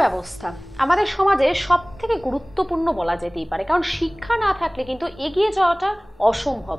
ব্যবস্থা। আমাদের সমাজে সব থেকে গুরুত্বপূর্ণ বলা যেতেই পারে, কারণ শিক্ষা না থাকলে কিন্তু এগিয়ে যাওয়াটা অসম্ভব।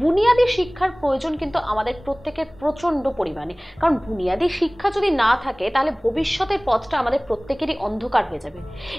বুনিয়াদি শিক্ষার প্রয়োজন কিন্তু আমাদের প্রত্যেকের প্রচণ্ড পরিমাণে। কারণ বুনিয়াদী শিক্ষা যদি না থাকে, তাহলে ভবিষ্যতের পথটা আমাদের প্রত্যেকেরই অন্ধকার হয়ে যাবে।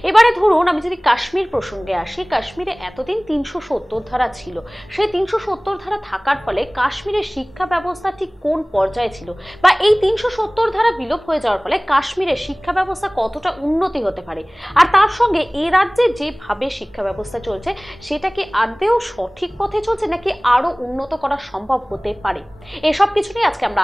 এবারে ধরুন, আমি যদি কাশ্মীর প্রসঙ্গে আসি, কাশ্মীরে এতদিন তিনশো সত্তর ধারা ছিল। সেই তিনশো সত্তর ধারা থাকার ফলে কাশ্মীরের শিক্ষা ব্যবস্থা ঠিক কোন পর্যায়ে ছিল? বা এই তিনশো সত্তর ধারা বিলোপ হয়ে যাওয়ার ফলে কাশ্মীরের শিক্ষা ব্যবস্থা কতটা উন্নতি হতে পারে? আর তার সঙ্গে এ রাজ্যে যেভাবে শিক্ষা ব্যবস্থা চলছে, সেটা কি আদৌ সঠিক পথে চলছে নাকি আরও উন্নত করা সম্ভব হতে পারে? এসব কিছু নিয়ে আজকে আমরা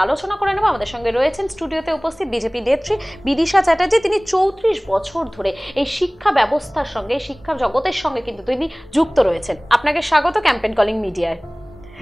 আলোচনা করে নেব। আমাদের সঙ্গে রয়েছেন স্টুডিওতে উপস্থিত বিজেপি নেত্রী বিদিশা চ্যাটার্জি। তিনি চৌত্রিশ বছর ধরে এই শিক্ষা ব্যবস্থার সঙ্গে, শিক্ষা জগতের সঙ্গে কিন্তু তিনি যুক্ত রয়েছেন। আপনাকে স্বাগত ক্যাম্পেন কলিং মিডিয়ায়।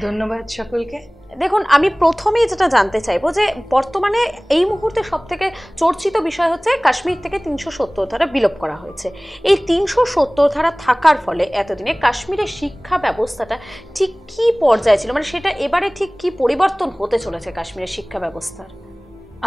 ধন্যবাদ সকলকে। দেখুন, আমি প্রথমেই যেটা জানতে চাইব যে বর্তমানে এই মুহূর্তে সব থেকে চর্চিত বিষয় হচ্ছে কাশ্মীর থেকে তিনশো সত্তর ধারা বিলোপ করা হয়েছে। এই তিনশো সত্তর ধারা থাকার ফলে এতদিনে কাশ্মীরের শিক্ষা ব্যবস্থাটা ঠিক কী পর্যায়ে ছিল? মানে সেটা এবারে ঠিক কি পরিবর্তন হতে চলেছে কাশ্মীরের শিক্ষা ব্যবস্থার?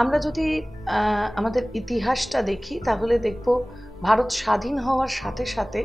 আমরা যদি আমাদের ইতিহাসটা দেখি, তাহলে দেখব ভারত স্বাধীন হওয়ার সাথে সাথে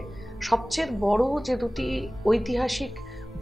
সবচেয়ে বড় যে দুটি ঐতিহাসিক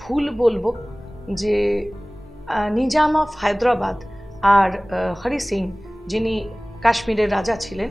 ভুল বলব, যে নিজাম অফ হায়দ্রাবাদ আর হরি সিং, যিনি কাশ্মীরের রাজা ছিলেন,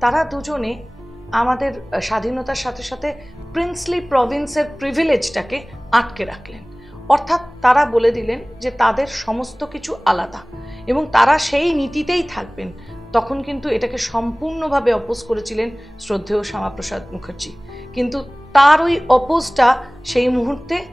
তারা দুজনে আমাদের স্বাধীনতার সাথে সাথে প্রিন্সলি প্রভিন্সের প্রিভিলেজটাকে আটকে রাখলেন। অর্থাৎ তারা বলে দিলেন যে তাদের সমস্ত কিছু আলাদা এবং তারা সেই নীতিতেই থাকবেন। তখন কিন্তু এটাকে সম্পূর্ণভাবে অপোজ করেছিলেন শ্রদ্ধেয় শ্যামাপ্রসাদ মুখার্জি। কিন্তু তার ওই অপোজটা সেই মুহূর্তে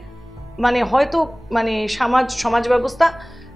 মানে হয়তো মানে সমাজ সমাজ ব্যবস্থা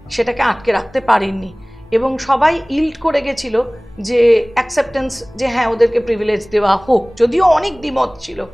সেটাকে আটকে রাখতে পারেননি। এবং সবাই ইল্ড করে গেছিল যে অ্যাকসেপ্টেন্স যে হ্যাঁ ওদেরকে প্রিভিলেজ দেওয়া হোক। যদিও অনেক দ্বিমত ছিল।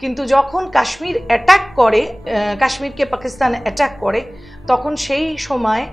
কিন্তু যখন কাশ্মীর অ্যাটাক করে কাশ্মীরকে পাকিস্তান অ্যাটাক করে, তখন সেই সময়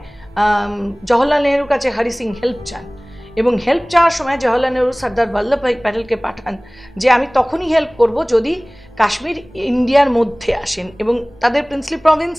জওহরলাল নেহরুর কাছে হরি সিং হেল্প চান। এবং হেল্প চাওয়ার সময় জওহরলাল নেহরু, সর্দার বল্লভভাই প্যাটেলকে পাঠান যে আমি তখনই হেল্প করব যদি কাশ্মীর ইন্ডিয়ার মধ্যে আসেন। এবং তাদের প্রিন্সলি প্রভিন্স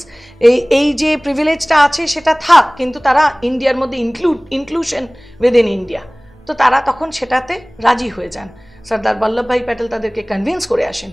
এই এই যে প্রিভিলেজটা আছে সেটা থাক, কিন্তু তারা ইন্ডিয়ার মধ্যে ইনক্লুড ইনক্লুশন উইদিন ইন্ডিয়া তো তারা তখন সেটাতে রাজি হয়ে যান। সর্দার বল্লভভাই প্যাটেল তাদেরকে কনভিন্স করে আসেন।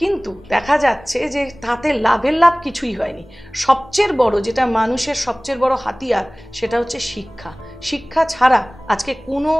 কিন্তু দেখা যাচ্ছে যে তাতে লাভের লাভ কিছুই হয়নি। সবচেয়ে বড় যেটা মানুষের সবচেয়ে বড় হাতিয়ার, সেটা হচ্ছে শিক্ষা। শিক্ষা ছাড়া আজকে কোনো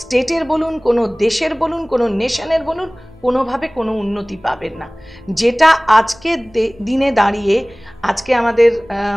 স্টেটের বলুন, কোনো দেশের বলুন, কোনো নেশনের বলুন, কোনোভাবে কোনো উন্নতি পাবেন না। যেটা আজকে দিনে দাঁড়িয়ে আজকে আমাদের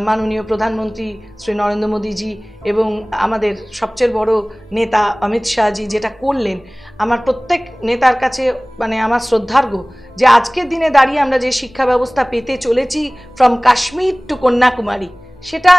মাননীয় প্রধানমন্ত্রী শ্রী নরেন্দ্র মোদীজি এবং আমাদের সবচেয়ে বড় নেতা অমিত শাহজি যেটা করলেন, আমার প্রত্যেক নেতার কাছে মানে আমার শ্রদ্ধার্ঘ যে আজকের দিনে দাঁড়িয়ে আমরা যে শিক্ষা ব্যবস্থা পেতে চলেছি ফ্রম কাশ্মীর টু কন্যাকুমারী সেটা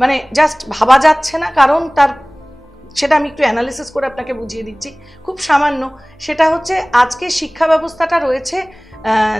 মানে জাস্ট ভাবা যাচ্ছে না, কারণ তার, সেটা আমি একটু অ্যানালিসিস করে আপনাকে বুঝিয়ে দিচ্ছি। খুব সামান্য, সেটা হচ্ছে আজকে শিক্ষা ব্যবস্থাটা রয়েছে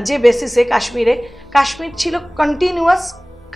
যে বেসিসে কাশ্মীরে কাশ্মীর ছিল কন্টিনিউয়াস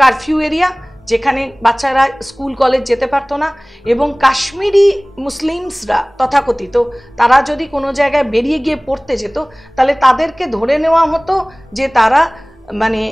কারফিউ এরিয়া যেখানে বাচ্চারা স্কুল, কলেজ যেতে পারতো না এবং কাশ্মীরি মুসলিমসরা তথাকথিত, তারা যদি কোনো জায়গায় বেরিয়ে গিয়ে পড়তে যেত, তাহলে তাদেরকে ধরে নেওয়া হতো যে তারা মানে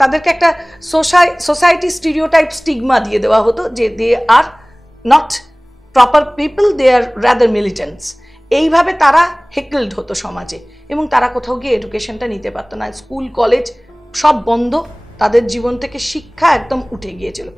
তাদেরকে একটা সোসাই, সোসাইটি স্টিরিওটাইপ স্টিগমা দিয়ে দেওয়া হতো যে they are not proper people, they are rather militants এইভাবে তারা হেকল্ড হতো সমাজে এবং তারা কোথাও গিয়ে এডুকেশনটা নিতে পারতো না। স্কুল, কলেজ সব বন্ধ। তাদের জীবন থেকে শিক্ষা একদম উঠে গিয়েছিল।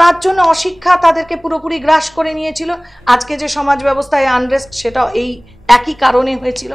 তার জন্য অশিক্ষা তাদেরকে পুরোপুরি গ্রাস করে নিয়েছিল। আজকে যে সমাজ ব্যবস্থায় আনরেস্ট সেটা এই একই কারণে হয়েছিল।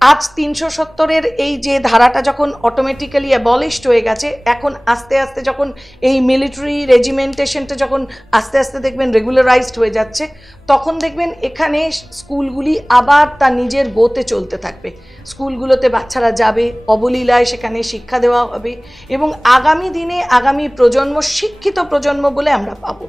আজ তিনশো সত্তরের এই যে ধারাটা যখন অটোমেটিক্যালি অ্যাবলিশড হয়ে গেছে, এখন আস্তে আস্তে যখন এই মিলিটারি রেজিমেন্টেশনটা যখন আস্তে আস্তে দেখবেন রেগুলারাইজড হয়ে যাচ্ছে, তখন দেখবেন এখানে স্কুলগুলি আবার তার নিজের গোতে চলতে থাকবে। স্কুলগুলোতে বাচ্চারা যাবে, অবলীলায় সেখানে শিক্ষা দেওয়া হবে এবং আগামী দিনে আগামী প্রজন্ম, শিক্ষিত প্রজন্ম বলে আমরা পাবো।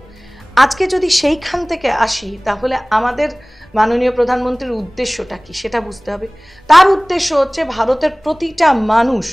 আজকে যদি সেইখান থেকে আসি, তাহলে আমাদের মাননীয় প্রধানমন্ত্রীর উদ্দেশ্যটা কি? সেটা বুঝতে হবে। তার উদ্দেশ্য হচ্ছে ভারতের প্রতিটা মানুষ,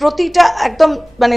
প্রতিটা একদম মানে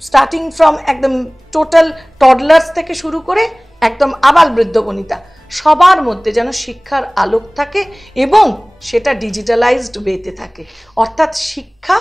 স্টার্টিং ফ্রম একদম টোটাল টডলার্স থেকে শুরু করে একদম আবাল বৃদ্ধ বনিতা, সবার মধ্যে যেন শিক্ষার আলোক থাকে এবং সেটা ডিজিটালাইজড ওয়েতে থাকে। অর্থাৎ শিক্ষা,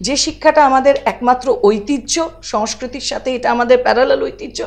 যে শিক্ষাটা আমাদের একমাত্র ঐতিহ্য, সংস্কৃতির সাথে এটা আমাদের প্যারালাল ঐতিহ্য,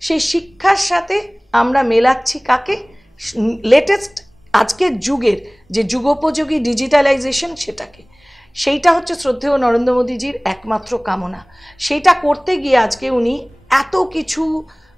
সেই শিক্ষার সাথে আমরা মেলাচ্ছি কাকে? লেটেস্ট আজকের যুগের যে যুগোপযোগী ডিজিটালাইজেশন সেটাকে। সেইটা হচ্ছে শ্রদ্ধেয় নরেন্দ্র মোদীজির একমাত্র কামনা। সেইটা করতে গিয়ে আজকে উনি এত কিছু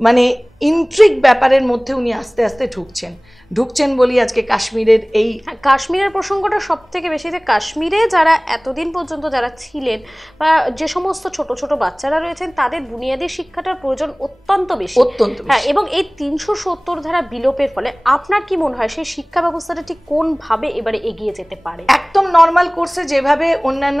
মানে ইন্ট্রিক ব্যাপারের মধ্যে উনি আস্তে আস্তে ঢুকছেন। ঢুকছেন বলি আজকে কাশ্মীরের এই হ্যাঁ, কাশ্মীরের প্রসঙ্গটা সব থেকে বেশি যে কাশ্মীরে যারা এতদিন পর্যন্ত যারা ছিলেন বা যে সমস্ত ছোট ছোট বাচ্চারা রয়েছেন তাদের বুনিয়াদী শিক্ষাটার প্রয়োজন অত্যন্ত বেশি। অত্যন্ত হ্যাঁ এবং এই তিনশো সত্তর ধারা বিলোপের ফলে আপনার কি মনে হয় সেই শিক্ষা ব্যবস্থাটা ঠিক কোনভাবে এবারে এগিয়ে যেতে পারে? একদম নর্মাল কোর্সে যেভাবে অন্যান্য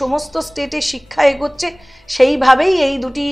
সমস্ত স্টেটে শিক্ষা এগোচ্ছে সেইভাবেই এই দুটি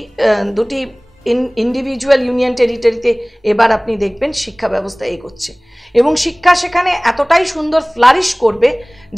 দুটি ইন ইন্ডিভিজুয়াল ইউনিয়ন টেরিটরিতে এবার আপনি দেখবেন শিক্ষা ব্যবস্থা এগোচ্ছে। এবং শিক্ষা সেখানে এতটাই সুন্দর ফ্লারিশ করবে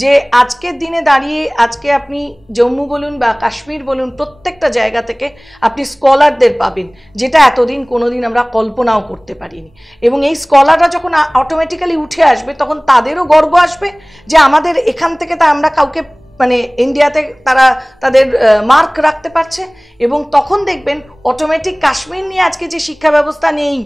যে আজকের দিনে দাঁড়িয়ে আজকে আপনি জম্মু বলুন বা কাশ্মীর বলুন, প্রত্যেকটা জায়গা থেকে আপনি স্কলারদের পাবেন, যেটা এতদিন কোনোদিন আমরা কল্পনাও করতে পারিনি। এবং এই স্কলাররা যখন অটোমেটিক্যালি উঠে আসবে, তখন তাদেরও গর্ব আসবে যে আমাদের এখান থেকে তা আমরা কাউকে মানে ইন্ডিয়াতে তারা তাদের মার্ক রাখতে পারছে এবং তখন দেখবেন অটোমেটিক কাশ্মীর নিয়ে আজকে যে শিক্ষা ব্যবস্থা নেই,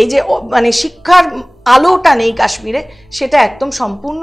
এই যে মানে শিক্ষার আলোটা নেই কাশ্মীরে, সেটা একদম সম্পূর্ণ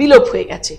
বিলোপ হয়ে গেছে।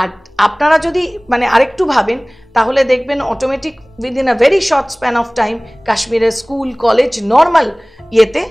আর আপনারা যদি মানে আরেকটু ভাবেন, তাহলে দেখবেন automatic within a very short span of time কাশ্মীরের স্কুল কলেজ নর্মাল ইয়েতে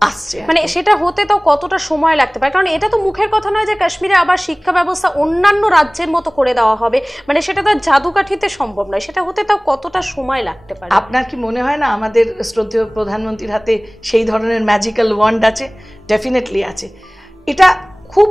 আসছে মানে সেটা হতে তো কতটা সময় লাগতে পারে? কারণ এটা তো মুখের কথা নয় যে কাশ্মীরে আবার শিক্ষা ব্যবস্থা অন্যান্য রাজ্যের মতো করে দেওয়া হবে। মানে সেটা তো জাদুকাঠিতে সম্ভব নয়। সেটা হতে তাও কতটা সময় লাগতে পারে? আপনার কি মনে হয় না আমাদের শ্রদ্ধেয় প্রধানমন্ত্রীর হাতে সেই ধরনের ম্যাজিক্যাল ওয়ান্ড আছে? ডেফিনেটলি আছে। এটা খুব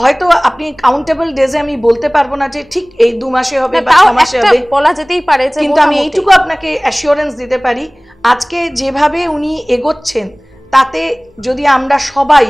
হয়তো আপনি কাউন্টেবল ডেজে আমি বলতে পারব না যে ঠিক এই দু মাসে হবে বা ছ মাসে হবে। বলা যেতেই পারে কিন্তু আমি এইটুকু আপনাকে অ্যাসিওরেন্স দিতে পারি। আজকে যেভাবে উনি এগোচ্ছেন তাতে যদি আমরা সবাই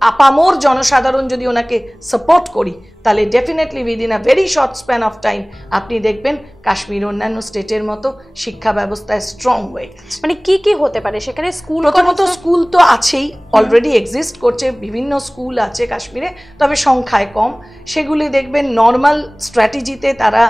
আপামোর জনসাধারণ যদি ওনাকে সাপোর্ট করি তাহলে definitely within a very short span of time আপনি দেখবেন কাশ্মীর অন্যান্য স্টেটের মতো শিক্ষা ব্যবস্থায় স্ট্রং হয়ে গেছে। মানে কি কি হতে পারে? সেখানে স্কুল প্রথমত স্কুল তো আছেই অলরেডি এক্সিস্ট করছে বিভিন্ন স্কুল আছে কাশ্মীরে তবে সংখ্যায় কম। সেগুলি দেখবেন নর্মাল স্ট্র্যাটেজিতে তারা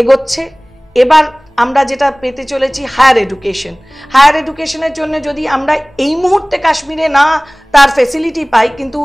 এগোচ্ছে। এবার আমরা যেটা পেতে চলেছি হায়ার এডুকেশন হায়ার এডুকেশনের জন্য যদি আমরা এই মুহূর্তে কাশ্মীরে না তার ফেসিলিটি পাই, কিন্তু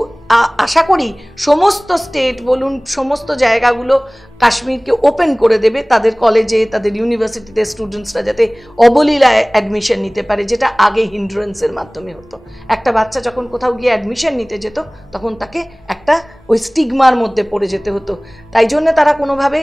আশা করি সমস্ত স্টেট বলুন, সমস্ত জায়গাগুলো কাশ্মীরকে ওপেন করে দেবে, তাদের কলেজে তাদের ইউনিভার্সিটিতে স্টুডেন্টসরা যাতে অবলীলায় অ্যাডমিশন নিতে পারে, যেটা আগে হিন্ড্রেন্সের মাধ্যমে হতো। একটা বাচ্চা যখন কোথাও গিয়ে অ্যাডমিশন নিতে যেত, তখন তাকে একটা ওই স্টিগমার মধ্যে পড়ে যেতে হতো। তাই জন্য তারা কোনোভাবে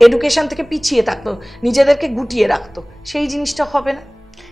এডুকেশন থেকে পিছিয়ে থাকতো নিজেদেরকে গুটিয়ে রাখতো। সেই জিনিসটা হবে না।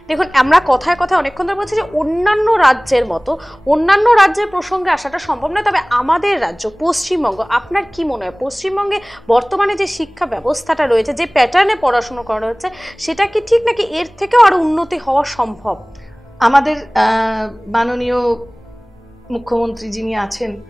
দেখুন আমরা কথায় কথায় অনেকক্ষণ ধরে বলছি যে অন্যান্য রাজ্যের মতো অন্যান্য রাজ্যের প্রসঙ্গে আসাটা সম্ভব নয় তবে আমাদের রাজ্য পশ্চিমবঙ্গ আপনার কি মনে হয়? পশ্চিমবঙ্গে বর্তমানে যে শিক্ষা ব্যবস্থাটা রয়েছে যে প্যাটার্নে পড়াশুনো করা হচ্ছে সেটা কি ঠিক নাকি এর থেকেও আরও উন্নতি হওয়া সম্ভব? আমাদের মাননীয় মুখ্যমন্ত্রী যিনি আছেন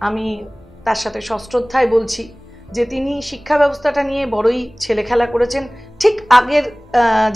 আমি তার সাথে সশ্রদ্ধায় বলছি। যে তিনি শিক্ষা ব্যবস্থাটা নিয়ে বড়ই ছেলে খেলা করেছেন, ঠিক আগের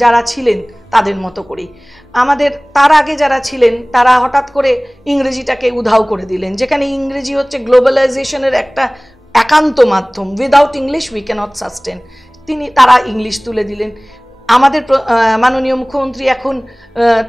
যারা ছিলেন তাদের মতো করেই। আমাদের, তার আগে যারা ছিলেন, তারা হঠাৎ করে ইংরেজিটাকে উধাও করে দিলেন, যেখানে ইংরেজি হচ্ছে গ্লোবালাইজেশনের একটা একান্ত মাধ্যম। Without English we cannot sustain তিনি, তারা ইংলিশ তুলে দিলেন। আমাদের মাননীয় মুখ্যমন্ত্রী এখন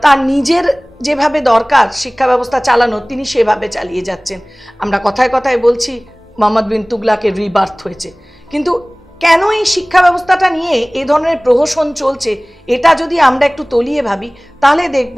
তার নিজের যেভাবে দরকার শিক্ষা ব্যবস্থা চালানো, তিনি সেভাবে চালিয়ে যাচ্ছেন। আমরা কথায় কথায় বলছি মোহাম্মদ বিন তুগলাকের রিবার্থ হয়েছে। কিন্তু কেন এই শিক্ষা ব্যবস্থাটা নিয়ে এ ধরনের প্রহসন চলছে, এটা যদি আমরা একটু তলিয়ে ভাবি, তাহলে দেখব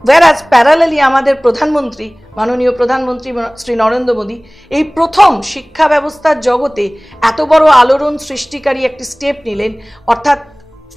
ওয়ারাজ প্যারালালি আমাদের প্রধানমন্ত্রী, মাননীয় প্রধানমন্ত্রী শ্রী নরেন্দ্র মোদী, এই প্রথম শিক্ষা ব্যবস্থার জগতে এত বড় আলোড়ন সৃষ্টিকারী একটি স্টেপ নিলেন, অর্থাৎ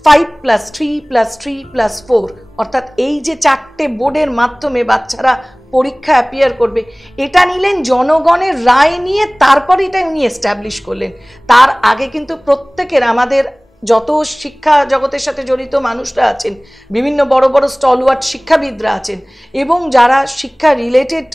five plus three plus three plus four অর্থাৎ এই যে চারটে বোর্ডের মাধ্যমে বাচ্চারা পরীক্ষা অ্যাপিয়ার করবে, এটা নিলেন জনগণের রায় নিয়ে তারপর এটা উনি এস্টাবলিশ করলেন। তার আগে কিন্তু প্রত্যেকের আমাদের যত শিক্ষা জগতের সাথে জড়িত মানুষরা আছেন, বিভিন্ন বড় বড় স্টলওয়ার্ড শিক্ষাবিদরা আছেন এবং যারা শিক্ষা রিলেটেড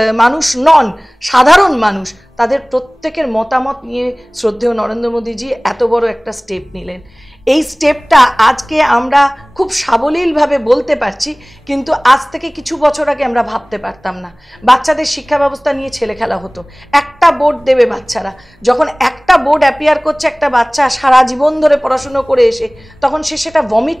মানুষ নন, সাধারণ মানুষ, তাদের প্রত্যেকের মতামত নিয়ে শ্রদ্ধেয় নরেন্দ্র মোদীজি এত বড় একটা স্টেপ নিলেন। এই স্টেপটা আজকে আমরা খুব সাবলীলভাবে বলতে পারছি, কিন্তু আজ থেকে কিছু বছর আগে আমরা ভাবতে পারতাম না। বাচ্চাদের শিক্ষা ব্যবস্থা নিয়ে ছেলে খেলা হতো। একটা বোর্ড দেবে বাচ্চারা। যখন একটা বোর্ড অ্যাপিয়ার করছে একটা বাচ্চা সারা জীবন ধরে পড়াশুনো করে এসে, তখন সে সেটা ভমিট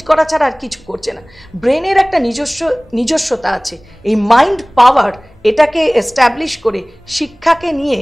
করা ছাড়া আর কিছু করছে না। ব্রেনের একটা নিজস্ব, নিজস্বতা আছে। এই মাইন্ড পাওয়ার এটাকে এস্টাবলিশ করে শিক্ষাকে নিয়ে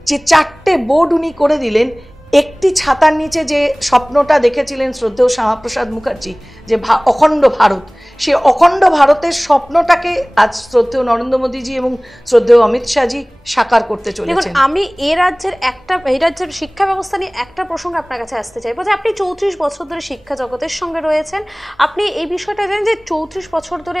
যে চারটে বোর্ড উনি করে দিলেন একটি ছাতার নিচে যে স্বপ্নটা দেখেছিলেন শ্রদ্ধেয় শ্যামাপ্রসাদ মুখার্জি যে অখণ্ড ভারত। সে অখণ্ড ভারতের স্বপ্নটাকে আজ শ্রদ্ধেয় নরেন্দ্র মোদীজি এবং শ্রদ্ধেয় অমিত শাহজি সাকার করতে চলেছেন। আমি এ রাজ্যের একটা এই রাজ্যের শিক্ষা ব্যবস্থা নিয়ে একটা প্রসঙ্গ আপনার কাছে আসতে চাইব যে আপনি চৌত্রিশ বছর ধরে শিক্ষা জগতের সঙ্গে রয়েছেন। আপনি এই বিষয়টা জানেন যে চৌত্রিশ বছর ধরে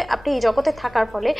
আপনি এই জগতে থাকার ফলে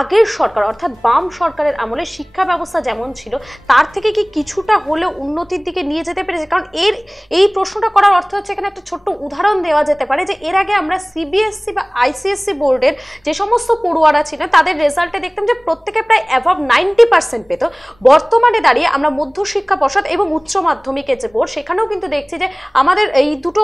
আগের সরকার অর্থাৎ বাম সরকারের আমলে শিক্ষা ব্যবস্থা যেমন ছিল তার থেকে কি কিছুটা হলেও উন্নতির দিকে নিয়ে যেতে পেরেছে? কারণ এর এই প্রশ্নটা করার অর্থ হচ্ছে এখানে একটা ছোট্ট উদাহরণ দেওয়া যেতে পারে যে এর আগে আমরা সিবিএসসি বা আইসিএসসি বোর্ডের যে সমস্ত পড়ুয়ারা ছিলেন, তাদের রেজাল্টে দেখতাম যে প্রত্যেকে প্রায় অ্যাভাব নাইনটি পার্সেন্ট পেত। বর্তমানে দাঁড়িয়ে আমরা মধ্যশিক্ষা পর্ষদ এবং উচ্চ মাধ্যমিকের যে বোর্ড, সেখানেও কিন্তু দেখছি যে আমাদের এই দুটো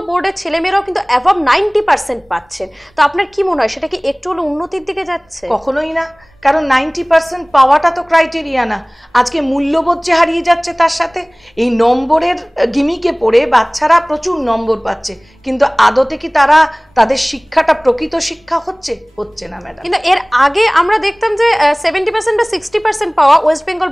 বোর্ডের ছেলেমেয়েরাও কিন্তু অ্যাভাব নাইনটি পার্সেন্ট পাচ্ছেন। তো আপনার কি মনে হয়, সেটা কি একটু হলো উন্নতির দিকে যাচ্ছে? কখনোই না। কারণ নাইনটি পার্সেন্ট পাওয়াটা তো ক্রাইটেরিয়া না। আজকে মূল্যবোধ যে হারিয়ে যাচ্ছে তার সাথে এই নম্বরের গিমিকে পড়ে বাচ্চারা প্রচুর নম্বর পাচ্ছে। কিন্তু আদতে কি তারা তাদের শিক্ষাটা প্রকৃত শিক্ষা হচ্ছে? হচ্ছে না ম্যাডাম। কিন্তু এর আগে আমরা দেখতাম যে সেভেন্টি পার্সেন্ট বা সিক্সটি পার্সেন্ট পাওয়া ওয়েস্ট বেঙ্গল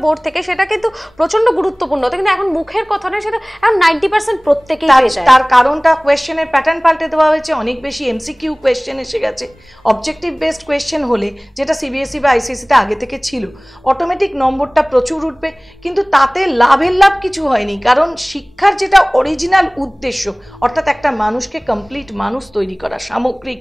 বোর্ড থেকে সেটা কিন্তু প্রচণ্ড গুরুত্বপূর্ণ। কিন্তু এখন মুখের কথা নয় সেটা এখন নাইনটি পার্সেন্ট প্রত্যেকেই তার কারণটা কোয়েশ্চেনের প্যাটার্ন পাল্টে দেওয়া হয়েছে। অনেক বেশি এমসিকিউ কোয়েশ্চেন এসে গেছে। অবজেক্টিভ বেসড কোয়েশ্চেন হলে যেটা সিবিএসসি বা আইসিএসিতে আগে থেকে ছিল। অটোমেটিক নম্বরটা প্রচুর উঠবে, কিন্তু তাতে লাভের লাভ কিছু হয়নি। কারণ শিক্ষার যেটা অরিজিনাল উদ্দেশ্য, অর্থাৎ একটা মানুষকে কমপ্লিট মানুষ তৈরি করা, সামগ্রিক,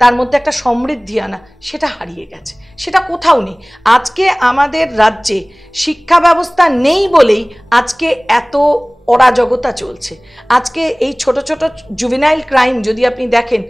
তার মধ্যে একটা সমৃদ্ধি আনা, সেটা হারিয়ে গেছে। সেটা কোথাও নেই। আজকে আমাদের রাজ্যে শিক্ষা ব্যবস্থা নেই বলেই আজকে এত অরাজকতা চলছে। আজকে এই ছোট ছোট জুভিনাইল ক্রাইম যদি আপনি দেখেন,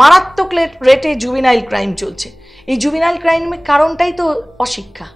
মারাত্মক রেটে জুভিনাইল ক্রাইম চলছে। এই জুবিনাইল ক্রাইমের কারণটাই তো অশিক্ষা।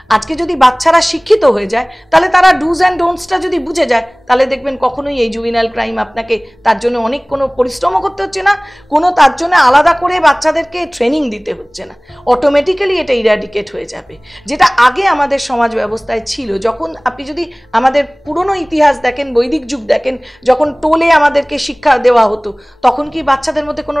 আজকে যদি বাচ্চারা শিক্ষিত হয়ে যায়, তাহলে তারা ডুজ অ্যান্ড ডোন্টসটা যদি বুঝে যায়, তাহলে দেখবেন কখনোই এই জুভিনাইল ক্রাইম আপনাকে তার জন্য অনেক কোনো পরিশ্রমও করতে হচ্ছে না, কোনো তার জন্য আলাদা করে বাচ্চাদেরকে ট্রেনিং দিতে হচ্ছে না। অটোমেটিক্যালি এটা ইরাডিকেট হয়ে যাবে। যেটা আগে আমাদের সমাজ ব্যবস্থায় ছিল, যখন আপনি যদি আমাদের পুরনো ইতিহাস দেখেন, বৈদিক যুগ দেখেন, যখন টোলে আমাদেরকে শিক্ষা দেওয়া হতো, তখন কি বাচ্চাদের মধ্যে কোনো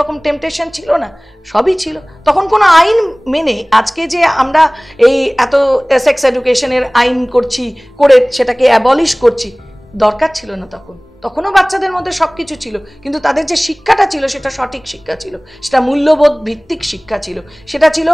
রকম টেম্পটেশন ছিল না? সবই ছিল। তখন কোনো আইন মেনে আজকে যে আমরা এই এত সেক্স এডুকেশনের আইন করছি করে সেটাকে অ্যাবলিশ করছি দরকার ছিল না তখন। তখনও বাচ্চাদের মধ্যে সব কিছু ছিল, কিন্তু তাদের যে শিক্ষাটা ছিল সেটা সঠিক শিক্ষা ছিল, সেটা মূল্যবোধ ভিত্তিক শিক্ষা ছিল, সেটা ছিল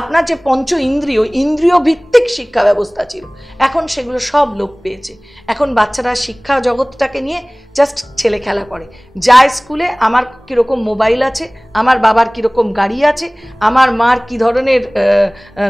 আপনার যে পঞ্চ ইন্দ্রিয় ইন্দ্রিয় ভিত্তিক শিক্ষা ব্যবস্থা ছিল। এখন সেগুলো সব লোপ পেয়েছে। এখন বাচ্চারা শিক্ষা জগৎটাকে নিয়ে জাস্ট ছেলে খেলা করে। যায় স্কুলে, আমার কীরকম মোবাইল আছে, আমার বাবার কীরকম গাড়ি আছে, আমার মার কী ধরনের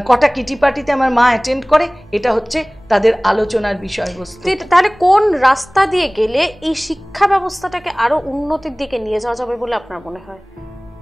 কটা কিটি পার্টিতে আমার মা অ্যাটেন্ড করে, এটা হচ্ছে তাদের আলোচনার বিষয়বস্তু। তাহলে কোন রাস্তা দিয়ে গেলে এই শিক্ষা ব্যবস্থাটাকে আরও উন্নতির দিকে নিয়ে যাওয়া যাবে বলে আপনার মনে হয়?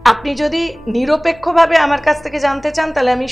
আপনি যদি নিরপেক্ষভাবে আমার কাছ থেকে জানতে চান তাহলে আমি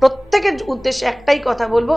প্রত্যেকের উদ্দেশ্যে একটাই কথা বলব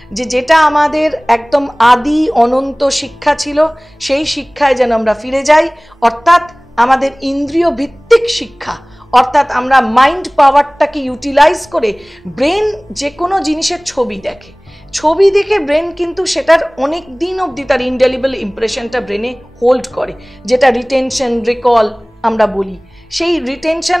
যে যেটা আমাদের একদম আদি অনন্ত শিক্ষা ছিল সেই শিক্ষায় যেন আমরা ফিরে যাই। অর্থাৎ আমাদের ইন্দ্রিয় ভিত্তিক শিক্ষা অর্থাৎ আমরা মাইন্ড পাওয়ারটাকে ইউটিলাইজ করে ব্রেন যে কোনো জিনিসের ছবি দেখে। ছবি দেখে ব্রেন কিন্তু সেটার অনেক দিন অবধি তার ইনডেলিবল ইমপ্রেশনটা ব্রেনে হোল্ড করে, যেটা রিটেনশন রিকল আমরা বলি। সেই রিটেনশন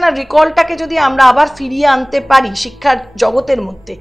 আর রিকলটাকে যদি আমরা আবার ফিরিয়ে আনতে পারি শিক্ষার জগতের মধ্যে,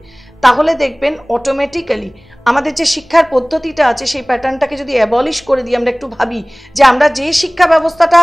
তাহলে দেখবেন অটোমেটিক্যালি আমাদের যে শিক্ষার পদ্ধতিটা আছে, সেই প্যাটার্নটাকে যদি অ্যাবলিশ করে দিই আমরা একটু ভাবি যে আমরা যে শিক্ষা ব্যবস্থাটা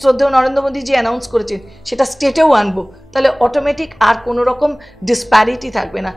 শ্রদ্ধেয় নরেন্দ্র মোদী যে অ্যানাউন্স করেছেন, সেটা স্টেটেও আনব। তাহলে অটোমেটিক আর কোনো রকম ডিসপ্যারিটি থাকবে না।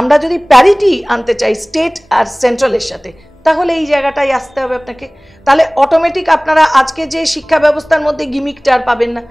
আমরা যদি প্যারিটি আনতে চাই স্টেট আর সেন্ট্রালের সাথে, তাহলে এই জায়গাটাই আসতে হবে আপনাকে। তাহলে অটোমেটিক আপনারা আজকে যে শিক্ষা ব্যবস্থার মধ্যে গিমিকটা আর পাবেন না।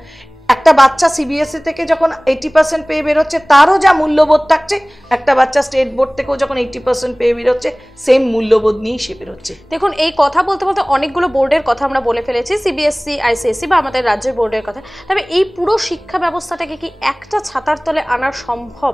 একটা বাচ্চা সিবিএসসি থেকে যখন এইটি পার্সেন্ট পেয়ে বেরোচ্ছে তারও যা মূল্যবোধ থাকছে একটা বাচ্চা স্টেট বোর্ড থেকেও যখন এইটি পার্সেন্ট পেয়ে বেরোচ্ছে সেম মূল্যবোধ নিয়েই সে বেরোচ্ছে। দেখুন এই কথা বলতে বলতে অনেকগুলো বোর্ডের কথা আমরা বলে ফেলেছি সিবিএসসি আইসিএসসি বা আমাদের রাজ্যের বোর্ডের কথা। তবে এই পুরো শিক্ষা ব্যবস্থাটাকে কি একটা ছাতার তলে আনা সম্ভব?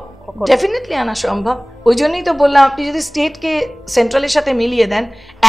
ডেফিনেটলি আনা সম্ভব। ওই জন্যই তো বললাম আপনি যদি স্টেটকে সেন্ট্রালের সাথে মিলিয়ে দেন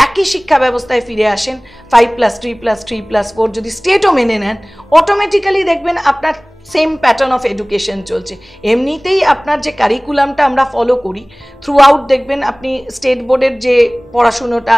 একই শিক্ষা ব্যবস্থায় ফিরে আসেন five plus three plus three plus four যদি স্টেটও মেনে নেন অটোমেটিক্যালি দেখবেন আপনার সেম প্যাটার্ন অফ এডুকেশন চলছে। এমনিতেই আপনার যে কারিকুলামটা আমরা ফলো করি থ্রু আউট দেখবেন আপনি স্টেট বোর্ডের যে পড়াশুনোটা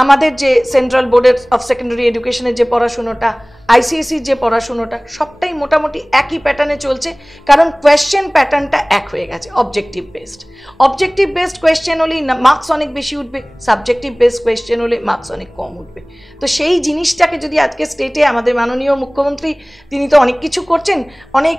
আমাদের যে সেন্ট্রাল বোর্ডের অফ সেকেন্ডারি এডুকেশনের যে পড়াশুনোটা আইসিএসির যে পড়াশুনোটা, সবটাই মোটামুটি একই প্যাটার্নে চলছে, কারণ কোয়েশ্চেন প্যাটার্নটা এক হয়ে গেছে objective based objective based question হলেই মার্কস অনেক বেশি উঠবে সাবজেক্টিভ বেসড কোয়েশ্চেন হলে মার্কস অনেক কম উঠবে। তো সেই জিনিসটাকে যদি আজকে স্টেটে আমাদের মাননীয় মুখ্যমন্ত্রী, তিনি তো অনেক কিছু করছেন, অনেক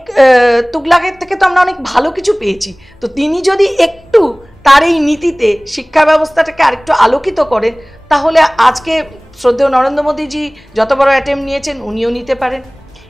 তুগলাকের থেকে তো আমরা অনেক ভালো কিছু পেয়েছি। তো তিনি যদি একটু তার এই নীতিতে শিক্ষা ব্যবস্থাটাকে আরেকটু আলোকিত করেন তাহলে আজকে শ্রদ্ধেয় নরেন্দ্র মোদীজি যত বড় অ্যাটেম্প নিয়েছেন, উনিও নিতে পারেন।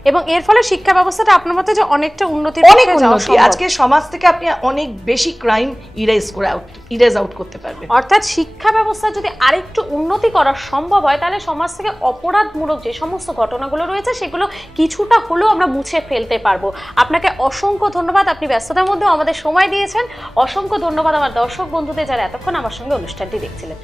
এবং এর ফলে শিক্ষা ব্যবস্থাটা আপনার মতে যে অনেকটা উন্নতির অনেক উন্নতি। আজকে সমাজ থেকে আপনি অনেক বেশি ক্রাইম ইরেজ করে আউট ইরেজ আউট করতে পারবেন। অর্থাৎ শিক্ষা ব্যবস্থা যদি আরেকটু উন্নতি করা সম্ভব হয় তাহলে সমাজ থেকে অপরাধমূলক যে সমস্ত ঘটনাগুলো রয়েছে সেগুলো কিছুটা হলেও আমরা মুছে ফেলতে পারব। আপনাকে অসংখ্য ধন্যবাদ। আপনি ব্যস্ততার মধ্যেও আমাদের সময় দিয়েছেন। অসংখ্য ধন্যবাদ আমার দর্শক বন্ধুদের যারা এতক্ষণ আমার সঙ্গে অনুষ্ঠানটি দেখছিলেন।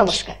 নমস্কার।